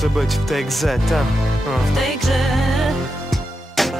muszę być w tej grze? W tej grze.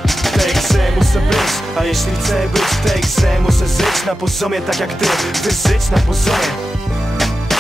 W tej grze muszę być, a jeśli chcę być w tej grze Muszę żyć na poziomie tak jak ty, ty żyć na poziomie.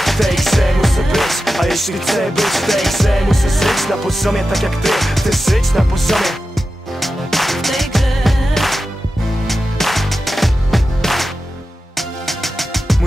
W tej grze muszę być, a jeśli chcę być w tej grze Muszę żyć na poziomie tak jak ty, ty żyć na poziomie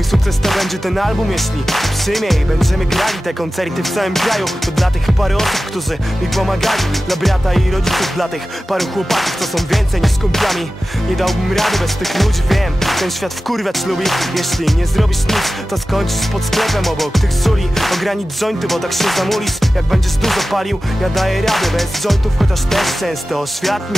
Mój sukces to będzie ten album, jeśli przyjmie i będziemy grali te koncerty w całym kraju. To dla tych paru osób, którzy mi pomagali Dla brata i rodziców, dla tych paru chłopaków, co są więcej niż kumplami. Nie dałbym rady bez tych ludzi, wiem Ten świat wkurwiać lubi. Jeśli nie zrobisz nic, to skończysz pod sklepem obok tych suli. Ogranicz jointy, bo tak się zamulisz. Jak będziesz dużo palił, ja daję radę bez jointów Chociaż też często świat mi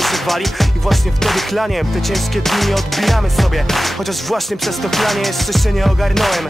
się wali. I właśnie wtedy chlaniem te ciężkie dni odbijamy sobie. Chociaż właśnie przez to chlanie jeszcze się nie ogarnąłem.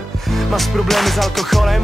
Masz problemy z alkoholem?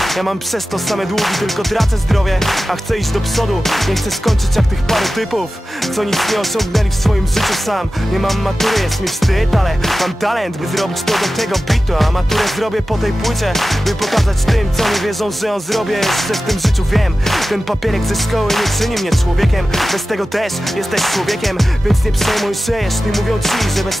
Ja mam przez to same długi, tylko tracę zdrowie. A chcę iść do przodu, nie chcę skończyć jak tych paru typów Co nic nie osiągnęli w swoim życiu sam. Nie mam matury, jest mi wstyd, ale mam talent By zrobić to do tego bitu A maturę zrobię po tej płycie By pokazać tym, co nie wierzą, że ją zrobię. Jeszcze w tym życiu wiem Ten papierek ze szkoły nie czyni mnie człowiekiem. Bez tego też jesteś człowiekiem Więc nie przejmuj się, jeśli mówią ci, że bez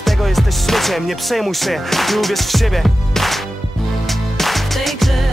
tego jesteś śmieciem Nie przejmuj się i uwierz w siebie. W tej grze.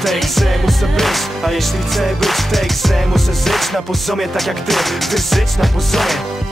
W tej grze muszę być, a jeśli chcę być w tej grze Muszę żyć na poziomie tak jak ty, ty żyć na poziomie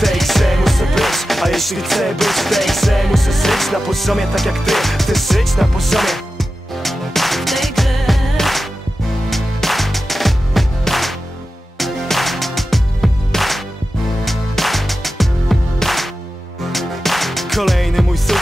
Tej muszę być, a jeśli chcę być w tej Muszę żyć na poziomie tak jak ty, ty żyć na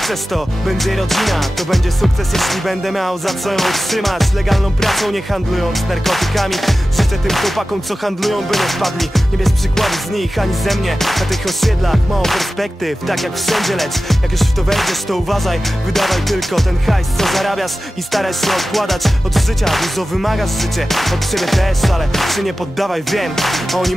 Sukces to będzie rodzina. To będzie sukces jeśli będę miał za co ją utrzymać. Legalną pracą nie handlując narkotykami. Życzę tym chłopakom co handlują by nie Nie bierz przykładu z nich ani ze mnie. Na tych osiedlach mało perspektyw Tak jak wszędzie lecz Jak już w to wejdziesz to uważaj. Wydawaj tylko ten hajs co zarabiasz I staraj się odkładać. Od życia Dużo wymagasz życie Od ciebie też ale się nie poddawaj wiem. Oni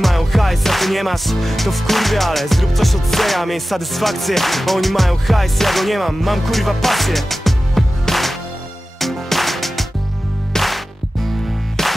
mają hajs a ty nie masz. To wkurwia ale zrób coś od zera Miej satysfakcję. Oni mają hajs ja go nie mam Mam kurwa pasję.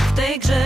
W tej grze.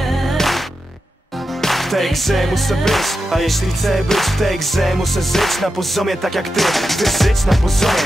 W tej grze muszę być, a jeśli chcę być w tej grze Muszę żyć na poziomie tak jak ty, ty żyć na poziomie.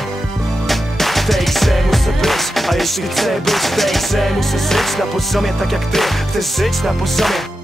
W tej grze muszę być, a jeśli chcę być w tej grze Muszę żyć na poziomie tak jak ty, ty żyć na poziomie